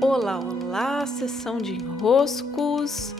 Olá, olá, sessão de enroscos.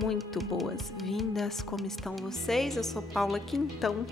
Muito boas-vindas. Como estão vocês? Eu sou Paula Quintão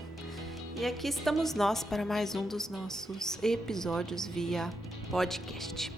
e aqui estamos nós para mais um dos nossos episódios via podcast.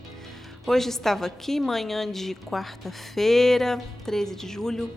Hoje estava aqui, manhã de quarta-feira, 13 de julho,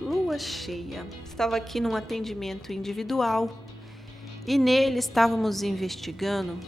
lua cheia. Estava aqui num atendimento individual e nele estávamos investigando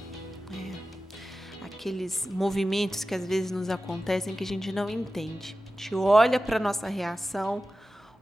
aqueles movimentos que às vezes nos acontecem que a gente não entende. A gente olha para a nossa reação,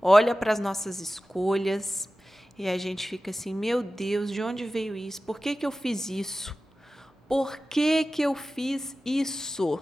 olha para as nossas escolhas e a gente fica assim: meu Deus, de onde veio isso? Por que, que eu fiz isso? Por que, que eu fiz isso?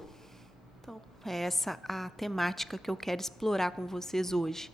Então, é essa a temática que eu quero explorar com vocês hoje.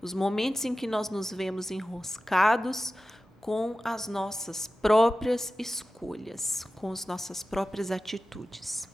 Os momentos em que nós nos vemos enroscados com as nossas próprias escolhas, com as nossas próprias atitudes.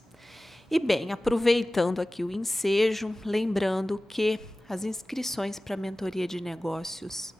E bem, aproveitando aqui o ensejo, lembrando que as inscrições para a mentoria de negócios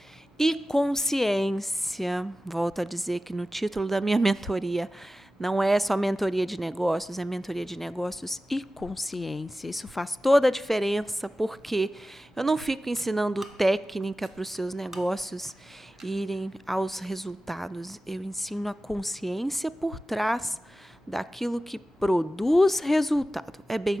e consciência, volto a dizer que no título da minha mentoria não é só mentoria de negócios, é mentoria de negócios e consciência. Isso faz toda a diferença porque eu não fico ensinando técnica para os seus negócios irem aos resultados. Eu ensino a consciência por trás daquilo que produz resultado. É bem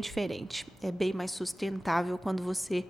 diferente, é bem mais sustentável quando você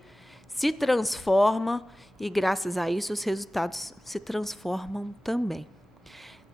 se transforma e, graças a isso, os resultados se transformam também.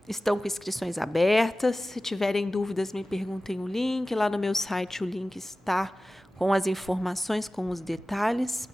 Estão com inscrições abertas. Se tiverem dúvidas, me perguntem o link. Lá no meu site, o link está com as informações, com os detalhes.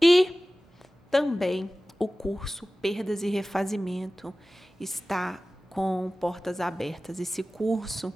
E também o curso Perdas e Refazimento está com portas abertas. Esse curso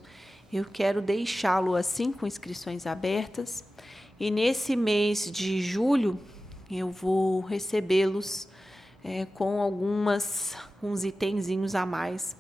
eu quero deixá-lo assim com inscrições abertas e nesse mês de julho eu vou recebê-los é, com algumas uns itenzinhos a mais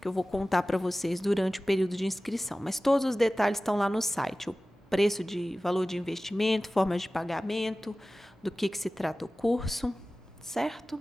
que eu vou contar para vocês durante o período de inscrição. Mas todos os detalhes estão lá no site: o preço de valor de investimento, formas de pagamento, do que, que se trata o curso certo?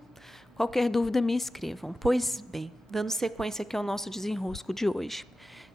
Qualquer dúvida me escrevam. Pois bem, dando sequência aqui ao nosso desenrosco de hoje.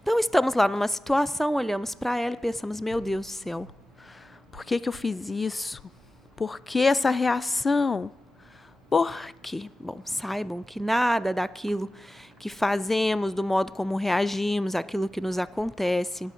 Então estamos lá numa situação, olhamos para ela e pensamos: meu Deus do céu, por que, que eu fiz isso? Por que essa reação? Por quê? Bom, saibam que nada daquilo que fazemos, do modo como reagimos, aquilo que nos acontece,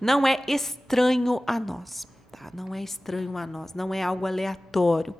não é estranho a nós, tá? Não é estranho a nós, não é algo aleatório.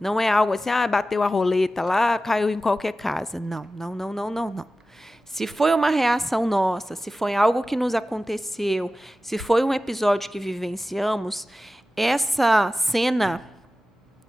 Não é algo assim, ah, bateu a roleta lá, caiu em qualquer casa. Não, não, não, não, não, não. Se foi uma reação nossa, se foi algo que nos aconteceu, se foi um episódio que vivenciamos, essa cena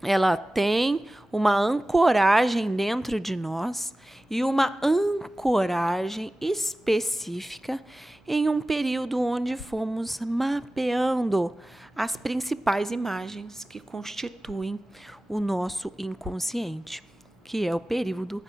ela tem uma ancoragem dentro de nós e uma ancoragem específica em um período onde fomos mapeando as principais imagens que constituem o nosso inconsciente, que é o período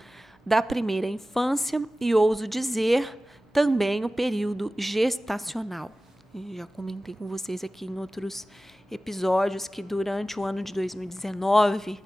da primeira infância e ouso dizer também o período gestacional. Já comentei com vocês aqui em outros episódios que durante o ano de 2019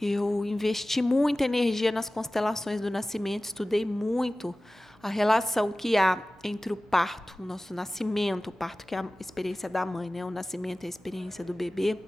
eu investi muita energia nas constelações do nascimento, estudei muito a relação que há entre o parto, o nosso nascimento, o parto que é a experiência da mãe, né? O nascimento é a experiência do bebê.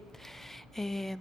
É,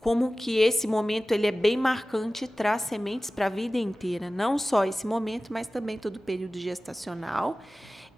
como que esse momento ele é bem marcante e traz sementes para a vida inteira, não só esse momento, mas também todo o período gestacional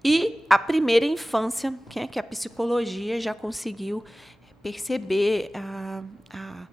e a primeira infância, que é que a psicologia já conseguiu perceber a, a,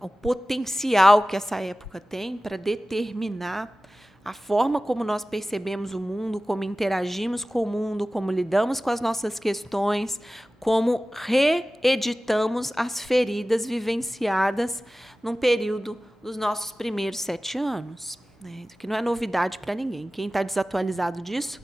o potencial que essa época tem para determinar a forma como nós percebemos o mundo, como interagimos com o mundo, como lidamos com as nossas questões, como reeditamos as feridas vivenciadas num período dos nossos primeiros sete anos. Né? Que não é novidade para ninguém. Quem está desatualizado disso,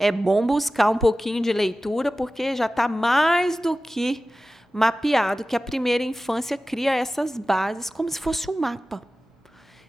é bom buscar um pouquinho de leitura, porque já está mais do que mapeado que a primeira infância cria essas bases como se fosse um mapa.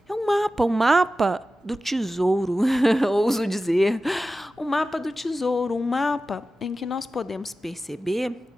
É um mapa, um mapa do tesouro, ouso dizer, um mapa do tesouro, um mapa em que nós podemos perceber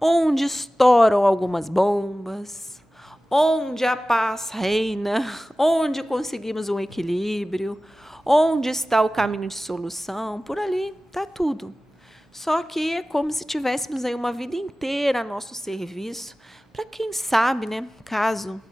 onde estouram algumas bombas, onde a paz reina, onde conseguimos um equilíbrio, onde está o caminho de solução, por ali está tudo. Só que é como se tivéssemos aí uma vida inteira a nosso serviço, para quem sabe, né, caso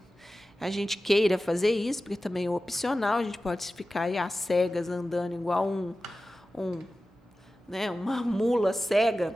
a gente queira fazer isso, porque também é opcional, a gente pode ficar aí às cegas andando igual um, um né, uma mula cega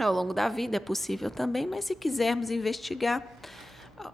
ao longo da vida, é possível também, mas se quisermos investigar,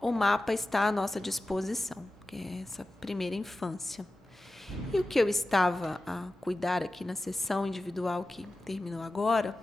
o mapa está à nossa disposição, que é essa primeira infância. E o que eu estava a cuidar aqui na sessão individual que terminou agora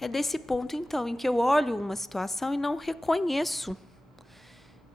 é desse ponto, então, em que eu olho uma situação e não reconheço.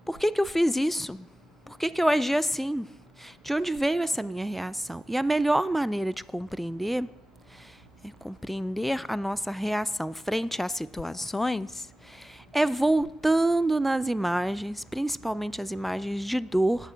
Por que, que eu fiz isso? Por que, que eu agi assim? De onde veio essa minha reação? E a melhor maneira de compreender é compreender a nossa reação frente às situações é voltando nas imagens, principalmente as imagens de dor,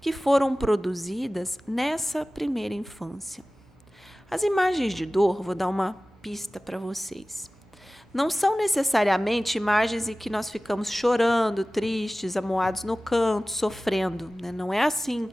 que foram produzidas nessa primeira infância. As imagens de dor, vou dar uma pista para vocês. Não são necessariamente imagens em que nós ficamos chorando, tristes, amoados no canto, sofrendo. Né? Não é assim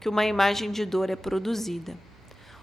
que uma imagem de dor é produzida.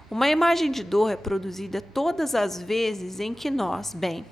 Uma imagem de dor é produzida todas as vezes em que nós, bem,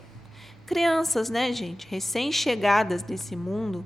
crianças, né, gente, recém-chegadas nesse mundo,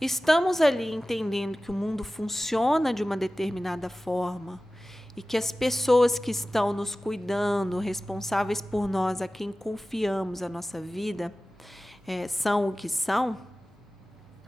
estamos ali entendendo que o mundo funciona de uma determinada forma e que as pessoas que estão nos cuidando, responsáveis por nós, a quem confiamos a nossa vida, é, são o que são,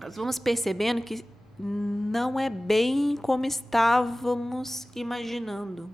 nós vamos percebendo que não é bem como estávamos imaginando.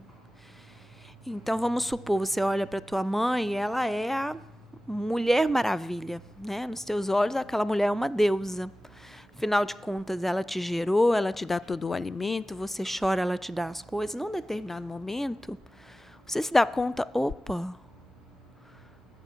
Então vamos supor, você olha para tua mãe e ela é a mulher maravilha, né? Nos teus olhos aquela mulher é uma deusa. Afinal de contas, ela te gerou, ela te dá todo o alimento, você chora, ela te dá as coisas. Num determinado momento, você se dá conta, opa,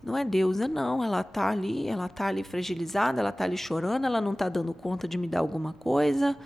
não é deusa, não. Ela está ali, ela está ali fragilizada, ela está ali chorando, ela não está dando conta de me dar alguma coisa.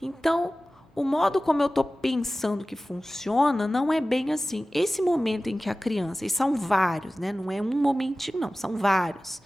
Então, o modo como eu estou pensando que funciona não é bem assim. Esse momento em que a criança, e são vários, né? não é um momentinho, não, são vários,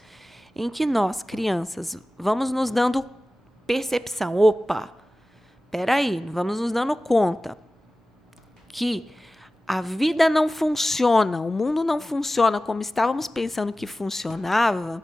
em que nós, crianças, vamos nos dando percepção. Opa, peraí, vamos nos dando conta que a vida não funciona, o mundo não funciona como estávamos pensando que funcionava,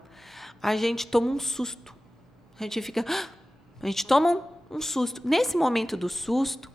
a gente toma um susto. A gente fica. A gente toma um susto. Nesse momento do susto,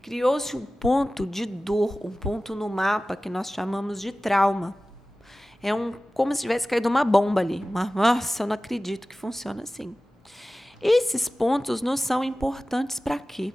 criou-se um ponto de dor, um ponto no mapa que nós chamamos de trauma. É um como se tivesse caído uma bomba ali. Mas, nossa, eu não acredito que funciona assim. Esses pontos nos são importantes para quê?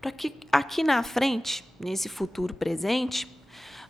Para que aqui na frente, nesse futuro presente,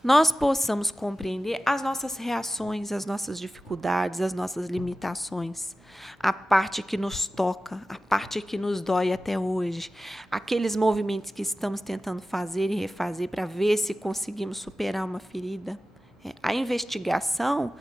nós possamos compreender as nossas reações, as nossas dificuldades, as nossas limitações, a parte que nos toca, a parte que nos dói até hoje, aqueles movimentos que estamos tentando fazer e refazer para ver se conseguimos superar uma ferida. É, a investigação,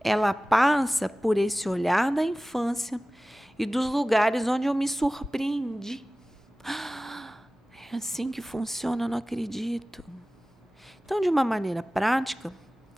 ela passa por esse olhar da infância e dos lugares onde eu me surpreendi. É assim que funciona, eu não acredito. Então, de uma maneira prática,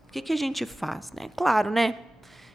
o que, que a gente faz? Né? Claro, né?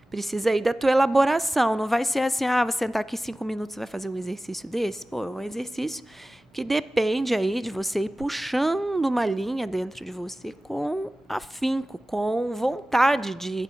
Precisa aí da tua elaboração. Não vai ser assim, ah, você sentar aqui cinco minutos, você vai fazer um exercício desse. Pô, é um exercício que depende aí de você ir puxando uma linha dentro de você com afinco, com vontade de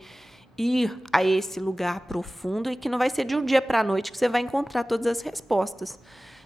ir a esse lugar profundo e que não vai ser de um dia para a noite que você vai encontrar todas as respostas.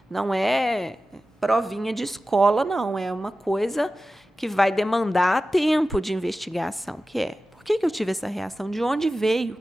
Não é provinha de escola, não. É uma coisa que vai demandar tempo de investigação, que é por que, que eu tive essa reação? De onde veio?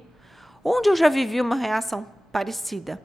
Onde eu já vivi uma reação parecida?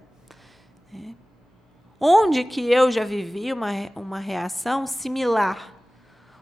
É. Onde que eu já vivi uma, uma reação similar?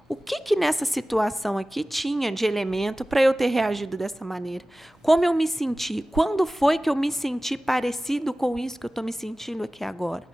O que que nessa situação aqui tinha de elemento para eu ter reagido dessa maneira? Como eu me senti? Quando foi que eu me senti parecido com isso que eu estou me sentindo aqui agora?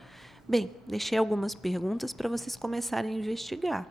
Bem, deixei algumas perguntas para vocês começarem a investigar.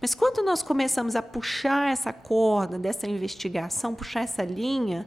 Mas quando nós começamos a puxar essa corda dessa investigação, puxar essa linha,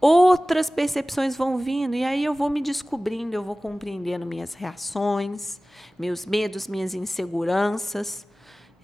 outras percepções vão vindo e aí eu vou me descobrindo, eu vou compreendendo minhas reações, meus medos, minhas inseguranças,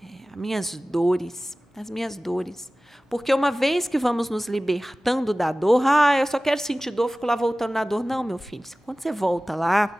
é, minhas dores, as minhas dores. Porque uma vez que vamos nos libertando da dor, ah, eu só quero sentir dor, fico lá voltando na dor. Não, meu filho, quando você volta lá,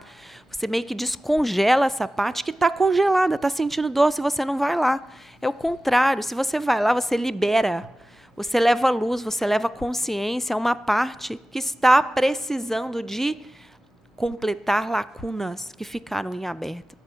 você meio que descongela essa parte que está congelada, está sentindo dor se você não vai lá. É o contrário, se você vai lá, você libera. Você leva luz, você leva consciência a uma parte que está precisando de completar lacunas que ficaram em aberto.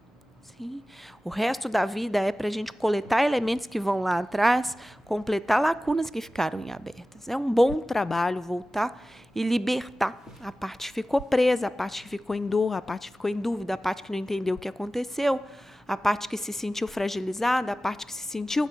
Sim. O resto da vida é para a gente coletar elementos que vão lá atrás, completar lacunas que ficaram em abertas. É um bom trabalho voltar e libertar a parte que ficou presa, a parte que ficou em dor, a parte que ficou em dúvida, a parte que não entendeu o que aconteceu, a parte que se sentiu fragilizada, a parte que se sentiu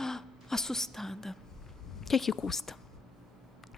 assustada. O que, que custa?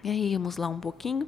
E aí, íamos lá um pouquinho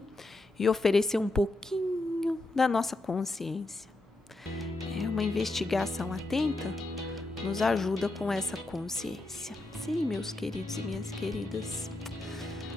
e oferecer um pouquinho da nossa consciência é uma investigação atenta nos ajuda com essa consciência. Sim, meus queridos e minhas queridas,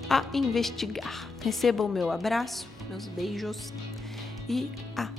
a investigar. Receba o meu abraço, meus beijos e a